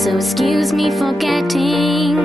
So excuse me for getting,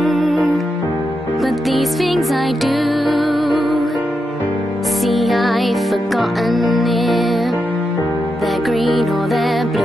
but these things I do. See, I've forgotten if they're green or they're blue.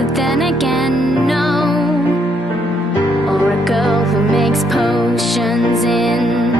But then again, no. Or a girl who makes potions in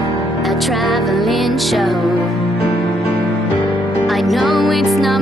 a traveling show. I know it's not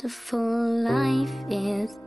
wonderful life is.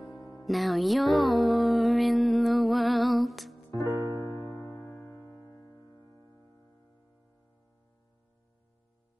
Now you're in the world.